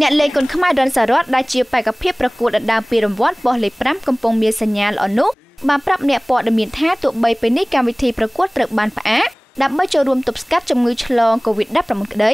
អ្នកលេងគុនខ្មែរដនសារ៉ាត់ដែលជាបេក្ខភាពប្រកួតដណ្ដើមពានរង្វាន់បោះលេខ5កំពុងមានសញ្ញាល្អនោះបានប្រាប់អ្នកព័ត៌មានថាទោះបីពេលនេះកម្មវិធីប្រកួតត្រូវបានផ្អាកដើម្បីចូលរួមទប់ស្កាត់ជំងឺឆ្លង COVID-19 ក្តី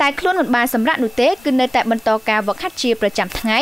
តែខ្លួនមិនបានសម្រាប់នោះទេគឺនៅតែបន្តការវឹកហាត់ជាប្រចាំថ្ងៃ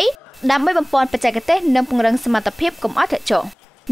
ដើម្បីបំពេញបច្ចេកទេសនិងពង្រឹងសមត្ថភាពកុំឲ្យធ្លាក់ចុះ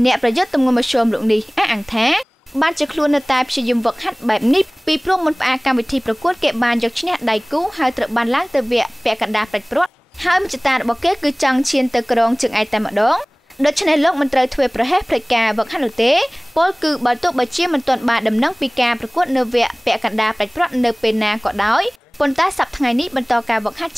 អ្នកប្រយុទ្ធទម្ងន់មធ្យមលោកនេះអះអាងថា បានជាខ្លួននៅតែព្យាយាមវឹកហាត់បែបនេះពីព្រោះមុនផ្អាកកម្មវិធីប្រកួតគេបានយកឈ្នះដៃគូហើយត្រូវបានឡើងទៅវគ្គពាក់កណ្ដាលប្រាច់ព្រាត់ហើយមជ្ឈតារបស់គេគឺចង់ឈានទៅក្រងជើងឯកតែម្ដងដូច្នេះលោកមិនត្រូវធ្វើប្រហែសផ្លេចការវឹកហាត់នោះទេពលគឺបើទោះបីជាមិនទាន់បានដំណឹងពីការប្រកួតនៅវគ្គពាក់កណ្ដាលប្រាច់ព្រាត់នៅពេលណាក៏ដោយប៉ុន្តែសប្តាហ៍ថ្ងៃនេះបន្តការវឹកហាត់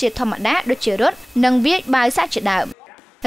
ជាធម្មតាដូចជារត់និងវាយបាវសាច់ជាដើម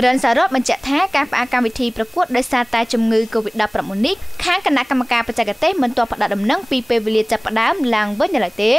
រិនសារ៉ុតបញ្ជាក់ថាការផ្អាកកម្មវិធីប្រកួតដោយសារតែជំងឺ Covid-19 នេះខាងគណៈកម្មការបច្ចេកទេសមិនទាន់ផ្ដល់ដំណឹងពីពេលវេលាចាប់ផ្ដើមឡើងវិញនៅឡើយទេ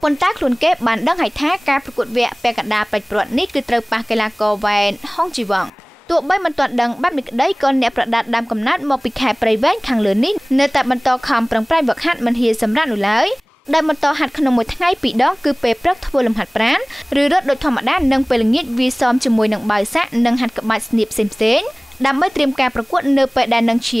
ប៉ុន្តែខ្លួនគេបានដឹងហើយថាការប្រកួតវគ្គពាក់កណ្ដាលប្រាច់ព្រាត់នេះគឺត្រូវប៉ះកីឡាករវ៉ែនហុងជីវ៉ងទោះបីមិនទាន់ដឹងបែបនេះក្តីក៏អ្នកប្រដាល់ដើមកំណត់មកពីខេត្តព្រៃវែងខាងលើនេះនៅតែបន្តខំប្រឹងប្រែងវឹកហាត់មិនហ៊ានសម្រាប់នោះឡើយ ដែលបន្តហាត់ក្នុងមួយថ្ងៃពីរដងគឺពេលព្រឹកធ្វើលំហាត់ប្រាណឬរត់ដូចធម្មតានិងពេលល្ងាចវាសមជាមួយនឹងបាវសាក់និងហាត់ក្បាច់ស្នៀបផ្សេងៗដើម្បីត្រៀមការប្រកួតនៅពេលដែលនឹងឈា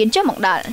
នចុះមកដល់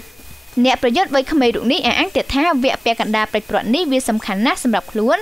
អ្នកប្រយុទ្ធវ័យក្មេងរូបនេះអះអាងទៀតថាវគ្គពាក់កណ្ដាលប្រាច់ព្រាត់នេះវាសំខាន់ណាស់សម្រាប់ខ្លួន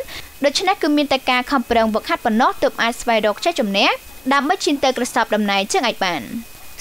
ដូច្នេះគឺមានតែការខំប្រឹងវឹកហាត់ប៉ុណ្ណោះទើបអាចស្វែងរកចេះជំនះដើម្បីឈានទៅក្រសបតំណែងជើងអាចបាន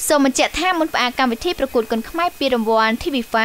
សូមបញ្ជាក់ថាមុនផ្អាកកម្មវិធីប្រកួតគុនខ្មែរពីរង្វាន់ TV5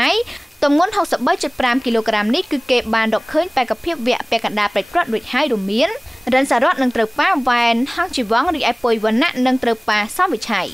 ទម្ងន់63.5គីឡូក្រាមនេះគឺគេបានរកឃើញបេក្ខភាពវគ្គពាក់កណ្ដាលប្រាច់ព្រាត់រួចហើយរួមមានរិនសារ៉ាត់នឹងត្រូវប៉ាវ៉ែនហងជីវងរីឯពុយវណ្ណៈនឹងត្រូវប៉ាសំវិឆ័យ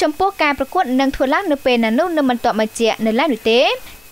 ចំពោះការប្រកួតនឹងធ្វើឡើងនៅពេលណានោះនៅមិនទាន់បញ្ជាក់នៅឡើយនោះទេ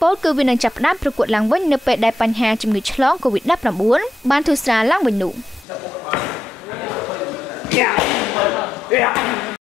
ពលគឺវានឹងចាប់ផ្ដើមប្រកួតឡើងវិញនៅពេលដែលបញ្ហាជំងឺឆ្លង COVID-19 បានធូរស្រាលឡើងវិញនោះ Yeah. Yeah.